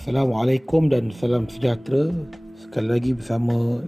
Assalamualaikum dan salam sejahtera. Sekali lagi bersama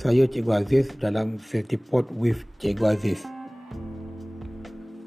saya Cikgu Aziz dalam Safety Pod with Cikgu Aziz.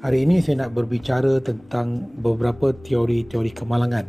Hari ini saya nak berbicara tentang beberapa teori-teori kemalangan.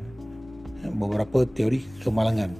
Beberapa teori kemalangan.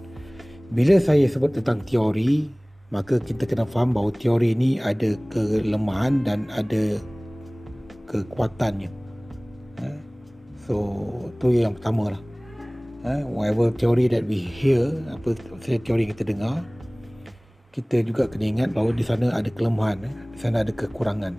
Bila saya sebut tentang teori, maka kita kena faham bahawa teori ini ada kelemahan dan ada kekuatannya. Eh, so, tu yang pertama lah eh, whatever theory that we hear apa teori kita dengar kita juga kena ingat bahawa di sana ada kelemahan eh. di sana ada kekurangan.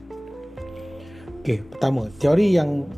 Okey, pertama teori yang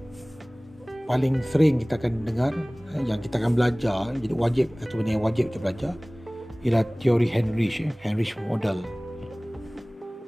paling sering kita akan dengar eh, yang kita akan belajar jadi wajib satu benda yang wajib kita belajar ialah teori Heinrich eh, Heinrich model.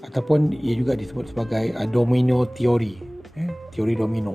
Ataupun ia juga disebut sebagai uh, domino theory eh, teori domino.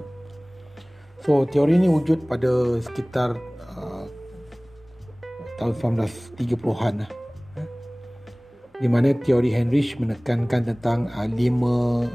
So teori ini wujud pada sekitar tahun 1930-an lah. Di mana teori Heinrich menekankan tentang uh, lima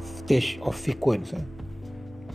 stage of sequence. Uh.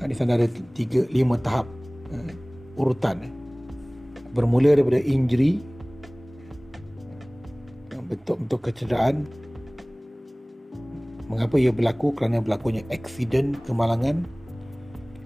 Di sana ada tiga, lima tahap uh, urutan. Bermula daripada injury, bentuk-bentuk kecederaan, mengapa ia berlaku kerana berlakunya accident kemalangan,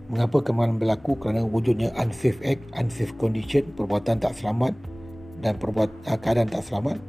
Mengapa kemalangan berlaku? Kerana wujudnya unsafe act, unsafe condition, perbuatan tak selamat dan perbuat, uh, keadaan tak selamat.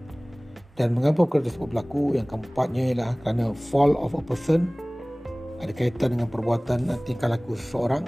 Dan mengapa perkara tersebut berlaku? Yang keempatnya ialah kerana fall of a person ada kaitan dengan perbuatan tingkah laku seseorang.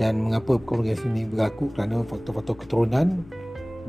Dan mengapa perkara ini berlaku? Kerana faktor-faktor keturunan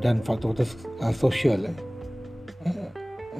dan faktor-faktor uh, sosial. Eh. Uh,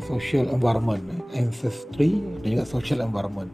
social environment, eh. ancestry dan juga social environment.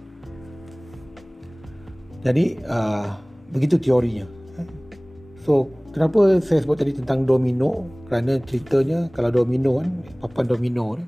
Jadi uh, begitu teorinya. So kenapa saya sebut tadi tentang domino? Kerana ceritanya kalau domino kan, papan domino ni,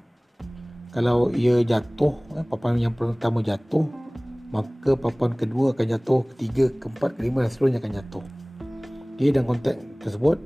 kalau ia jatuh, eh, papan yang pertama jatuh, maka papan kedua akan jatuh, ketiga, keempat, kelima dan seterusnya akan jatuh. Jadi dalam konteks tersebut,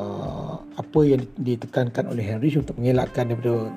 uh, apa yang ditekankan oleh Henry untuk mengelakkan daripada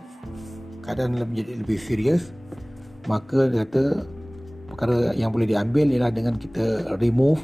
keadaan menjadi lebih serius, maka dia kata perkara yang boleh diambil ialah dengan kita remove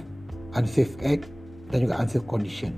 unsafe act dan juga unsafe condition.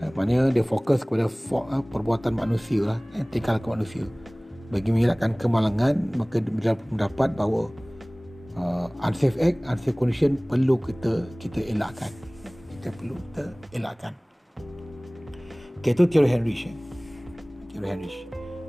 Eh, maknanya dia fokus kepada eh, perbuatan manusia lah, eh, tingkah laku manusia. Bagi mengelakkan kemalangan, maka mendapat bahawa uh, unsafe act, unsafe condition perlu kita kita elakkan. Kita perlu kita elakkan. Okay, itu teori Heinrich. Teori Heinrich.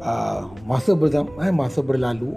Uh, masa, berzam, eh, masa berlalu,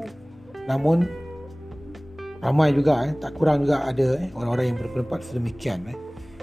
namun ramai juga eh, tak kurang juga ada eh, orang-orang yang berpendapat sedemikian eh.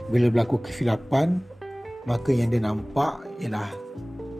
bila berlaku kesilapan maka yang dia nampak ialah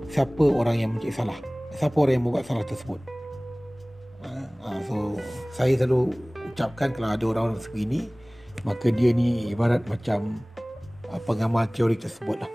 siapa orang yang mencari salah. Siapa orang yang membuat salah tersebut. Uh, so saya selalu ucapkan kalau ada orang-orang sebegini maka dia ni ibarat macam uh, pengamal teori tersebut lah.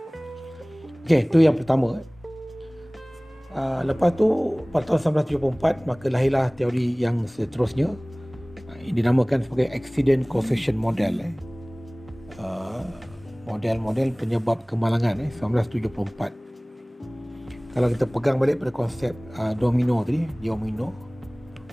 Ok itu yang pertama eh. Uh, lepas tu pada tahun 1974 maka lahirlah teori yang seterusnya dinamakan sebagai accident causation model eh. Uh, model-model penyebab kemalangan eh 1974 kalau kita pegang balik pada konsep uh, domino tadi domino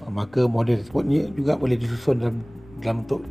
uh, maka model tersebut ni juga boleh disusun dalam dalam bentuk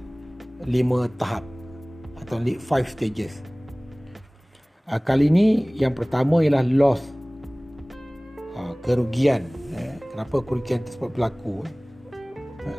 lima tahap atau five stages uh, kali ini yang pertama ialah loss uh, kerugian eh. kenapa kerugian tersebut berlaku eh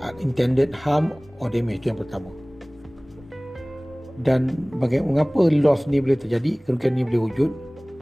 unintended harm or damage itu yang pertama. Dan bagaimana mengapa loss ni boleh terjadi? Kerugian ni boleh wujud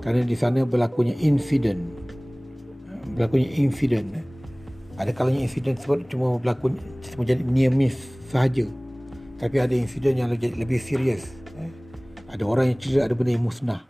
kerana di sana berlakunya incident. Berlakunya incident ada kalanya incident tersebut cuma berlaku cuma jadi near miss sahaja. Tapi ada incident yang lebih, lebih serius eh. ada orang yang cedera ada benda yang musnah.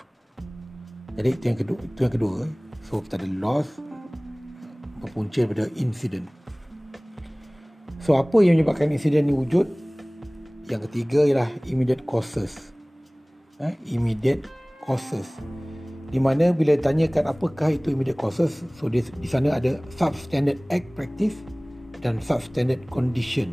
Jadi itu yang kedua itu yang kedua so kita ada loss berpunca daripada incident So apa yang menyebabkan insiden ini wujud? Yang ketiga ialah immediate causes. Eh, immediate causes. Di mana bila ditanyakan apakah itu immediate causes, so di, di sana ada substandard act practice dan substandard condition.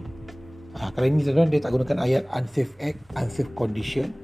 Ha, kali ini tuan dia tak gunakan ayat unsafe act, unsafe condition,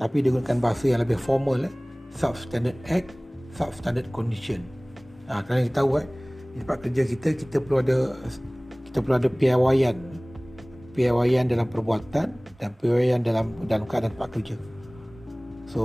tapi dia gunakan bahasa yang lebih formal, eh? substandard act, substandard condition. Ha, kerana kita tahu eh, di tempat kerja kita, kita perlu ada kita perlu ada piawaian piawaian dalam perbuatan dan piawaian dalam dalam keadaan tempat kerja. So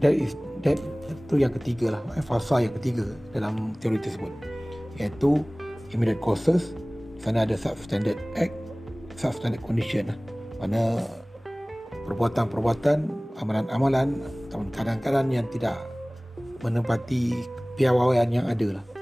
that is that itu yang ketiga lah. Eh, fasa yang ketiga dalam teori tersebut. Iaitu immediate causes. Sana ada substandard act substandard condition lah. Mana perbuatan-perbuatan amalan-amalan atau kadang-kadang yang tidak menempati piawaian yang ada lah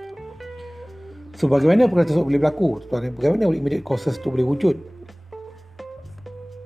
so bagaimana perkara tersebut boleh berlaku? Bagaimana immediate causes itu boleh wujud?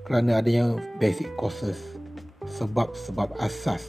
Kerana adanya basic causes sebab-sebab asas.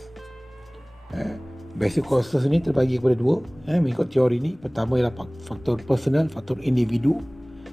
Eh, basic causes ni terbagi kepada dua. Eh, mengikut teori ni pertama ialah faktor personal faktor individu.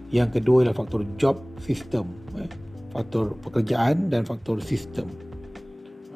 Yang kedua ialah faktor job system. Eh, faktor pekerjaan dan faktor sistem.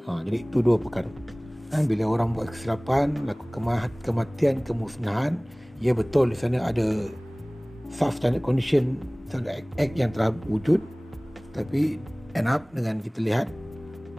Ha, jadi itu dua perkara. Eh, bila orang buat kesilapan laku kematian kemusnahan ya betul. Di sana ada substandard condition standard act yang telah wujud tapi end up dengan kita lihat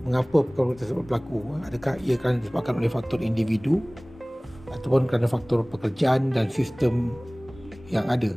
mengapa perkara tersebut berlaku. Adakah ia kerana disebabkan oleh faktor individu ataupun kerana faktor pekerjaan dan sistem yang ada?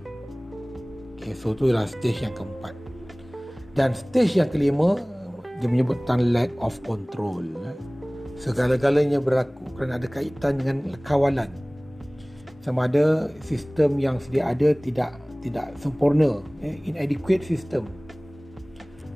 Okay, so itu adalah stage yang keempat. Dan stage yang kelima dia menyebut tentang lack of control. Segala-galanya berlaku kerana ada kaitan dengan kawalan sama ada sistem yang sedia ada tidak tidak sempurna eh, inadequate system.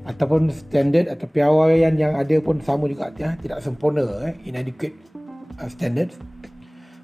Ataupun standard atau piawaian yang ada pun sama juga ya, tidak sempurna eh, inadequate uh, standards.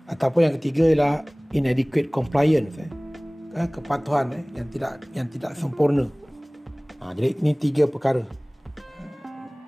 Ataupun yang ketiga ialah inadequate compliance eh, eh, kepatuhan eh, yang tidak yang tidak sempurna. Ha, jadi ini tiga perkara.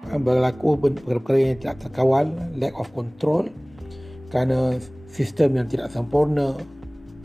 Ha, berlaku perkara-perkara yang tidak terkawal lack of control. Kerana sistem yang tidak sempurna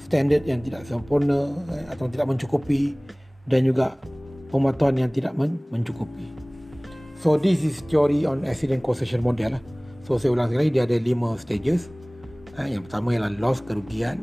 standard yang tidak sempurna eh, atau tidak mencukupi dan juga pematuhan yang tidak men- mencukupi. So this is theory on accident causation model. Lah. So saya ulang sekali dia ada lima stages. Ha, yang pertama ialah loss kerugian,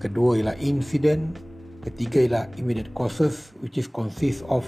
kedua ialah incident, ketiga ialah immediate causes which is consist of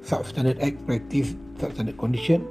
substandard act practice substandard condition.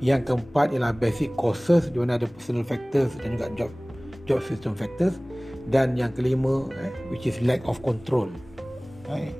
Yang keempat ialah basic causes di mana ada personal factors dan juga job job system factors dan yang kelima eh, which is lack of control. Right?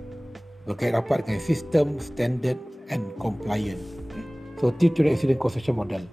berkait rapat dengan sistem, standard and compliant. So, T2 accident causation model.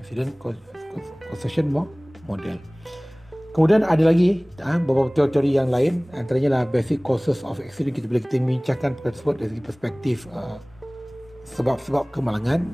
Accident causation model. Kemudian ada lagi ha, beberapa teori-teori yang lain antaranya lah basic causes of accident kita boleh kita bincangkan tersebut dari segi perspektif uh, sebab-sebab kemalangan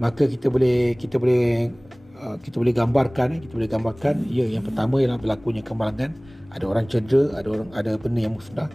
maka kita boleh kita boleh uh, kita boleh gambarkan kita boleh gambarkan. Ya yang pertama ialah berlakunya kemalangan. Ada orang cedera ada orang ada benda yang musnah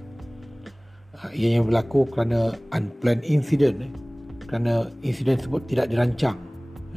yang berlaku kerana unplanned incident eh. kerana insiden tersebut tidak dirancang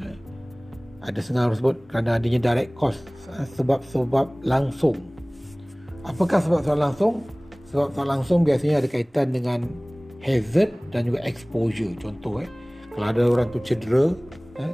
eh. ada setengah tersebut kerana adanya direct eh, sebab-sebab langsung. Apakah sebab-sebab langsung? Sebab-sebab langsung biasanya ada kaitan dengan hazard dan juga exposure. Contoh eh kalau ada orang tu cedera eh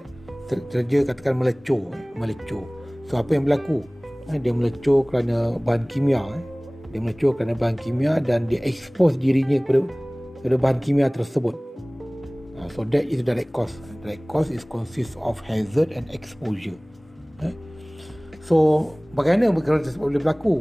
terjeja katakan melecur eh, melecur so apa yang berlaku eh, dia melecur kerana bahan kimia eh dia melecur kerana bahan kimia dan dia expose dirinya kepada, kepada bahan kimia tersebut. Uh, so that is direct cause. Direct cause is consist of hazard and exposure. So bagaimana perkara tersebut boleh berlaku?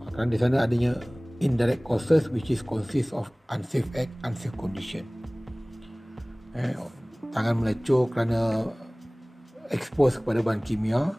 Uh, kerana di sana adanya indirect causes which is consist of unsafe act, unsafe condition. Uh, tangan melecur kerana expose kepada bahan kimia.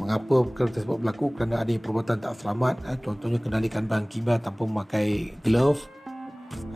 Mengapa perkara tersebut berlaku? Kerana adanya perbuatan tak selamat eh, contohnya kendalikan bahan kimia tanpa memakai glove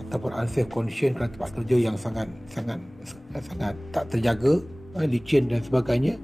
ataupun unsafe condition kerana tempat kerja yang sangat sangat sangat tak terjaga eh, licin dan sebagainya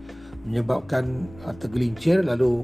menyebabkan uh, tergelincir lalu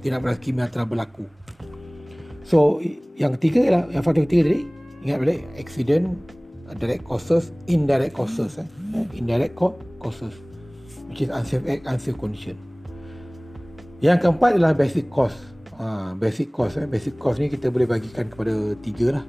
tidak beras kimia telah berlaku. So yang ketiga ialah yang faktor ketiga tadi ingat balik accident direct causes indirect causes eh. indirect causes which is unsafe act unsafe condition yang keempat adalah basic cost. Ha, basic cost eh. Basic cost ni kita boleh bagikan kepada tiga lah.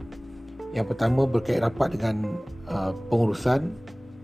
Yang pertama berkait rapat dengan uh, pengurusan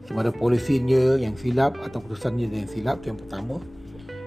sama ada polisinya yang silap atau keputusannya yang silap itu yang pertama.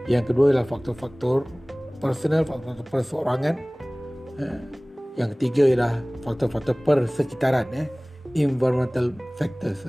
Yang kedua adalah faktor-faktor personal, faktor-faktor perseorangan. Eh. Yang ketiga ialah faktor-faktor persekitaran eh. environmental factors.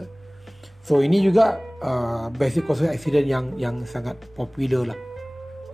So ini juga uh, basic cost accident yang yang sangat popular lah.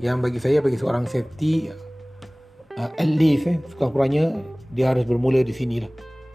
Yang bagi saya bagi seorang safety uh, at least eh, sekurang-kurangnya dia harus bermula di sini lah.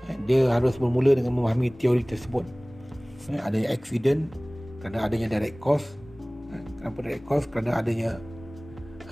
Eh, dia harus bermula dengan memahami teori tersebut. Eh, accident kerana adanya direct cost Ha, kenapa direct cost? Kerana adanya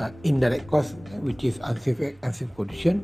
uh, indirect cost which is unsafe unsafe condition.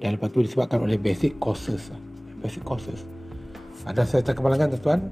Dan lepas tu disebabkan oleh basic causes basic causes. Ada saya kemalangan tuan-tuan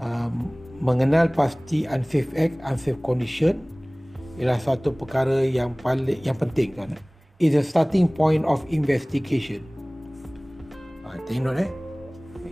um, mengenal pasti unsafe act unsafe condition ialah satu perkara yang paling yang penting tuan is a starting point of investigation. Ha, tengok eh.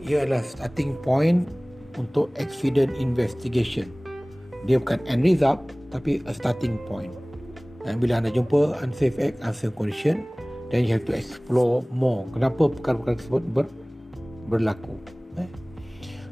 Ia adalah starting point untuk accident investigation. Dia bukan end result tapi a starting point. Dan bila anda jumpa unsafe act unsafe condition then you have to explore more. Kenapa perkara-perkara tersebut ber, berlaku eh?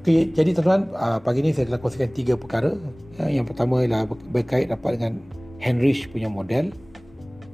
Okay, jadi tuan-tuan uh, pagi ni saya telah kongsikan tiga perkara. Ya, yang pertama ialah berkait dapat dengan Henrich punya model.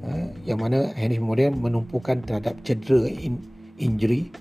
Uh, yang mana Henrich model menumpukan terhadap cedera in, injury.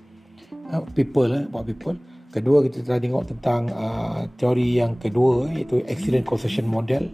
People uh, buat people. Kedua kita telah tengok tentang uh, teori yang kedua iaitu accident causation model.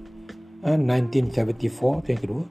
Uh, 1974 itu yang kedua.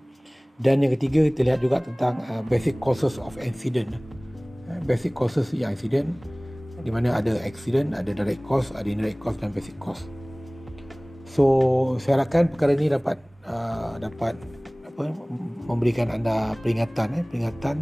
Dan yang ketiga kita lihat juga tentang uh, basic causes of accident. Uh, basic causes yang accident di mana ada accident, ada direct cost, ada indirect cost dan basic cost. So saya harapkan perkara ini dapat uh, dapat apa memberikan anda peringatan eh peringatan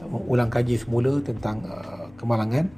uh, ulang kaji semula tentang uh, kemalangan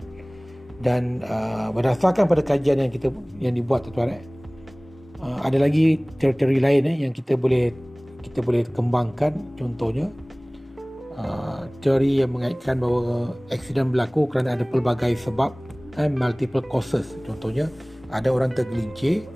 dan uh, berdasarkan pada kajian yang kita yang dibuat tuan-tuan eh uh, ada lagi teori-teori lain eh yang kita boleh kita boleh kembangkan contohnya Uh, teori yang mengaitkan bahawa aksiden berlaku kerana ada pelbagai sebab eh, multiple causes. Contohnya ada orang tergelincir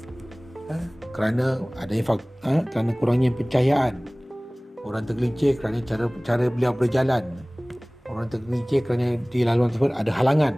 eh, kerana adanya eh, kerana kurangnya pencahayaan. Orang tergelincir kerana cara cara beliau berjalan. Orang tergelincir kerana di laluan tersebut ada halangan.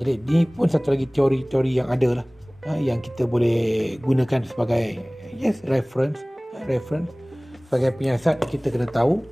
Jadi ini pun satu lagi teori-teori yang ada lah eh, yang kita boleh gunakan sebagai yes reference eh, reference. Sebagai penyiasat kita kena tahu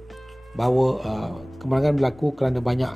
bahawa uh, kemalangan berlaku kerana banyak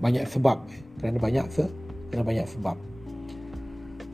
banyak sebab eh. kerana banyak se kerana banyak sebab.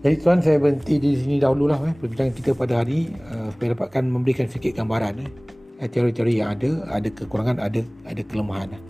Jadi tuan saya berhenti di sini dahululah eh, perbincangan kita pada hari uh, supaya dapatkan memberikan sedikit gambaran eh, eh, teori-teori yang ada ada kekurangan ada ada kelemahan eh.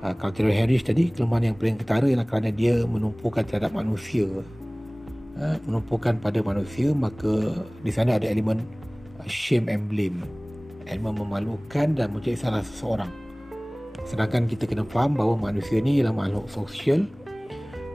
uh, kalau teori Harris tadi kelemahan yang paling ketara ialah kerana dia menumpukan terhadap manusia uh, menumpukan pada manusia maka di sana ada elemen uh, shame and blame. Elemen memalukan dan menjadi salah seseorang sedangkan kita kena faham bahawa manusia ni ialah makhluk sosial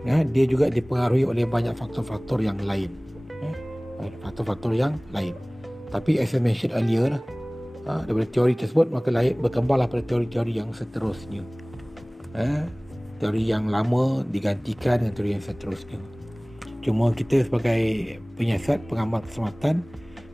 ya, dia juga dipengaruhi oleh banyak faktor-faktor yang lain ya, faktor-faktor yang lain. Tapi as I mentioned earlier lah, ha, daripada teori tersebut maka lain berkembanglah pada teori-teori yang seterusnya ya, teori yang lama digantikan dengan teori yang seterusnya. Cuma kita sebagai penyiasat pengamal keselamatan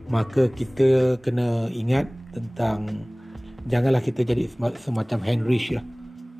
maka kita kena ingat tentang janganlah kita jadi semacam Heinrich lah.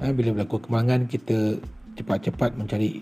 Ha, bila berlaku kemalangan kita cepat-cepat mencari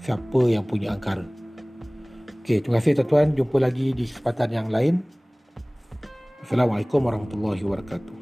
siapa yang punya angkara. Okey, terima kasih tuan-tuan. Jumpa lagi di kesempatan yang lain. Assalamualaikum warahmatullahi wabarakatuh.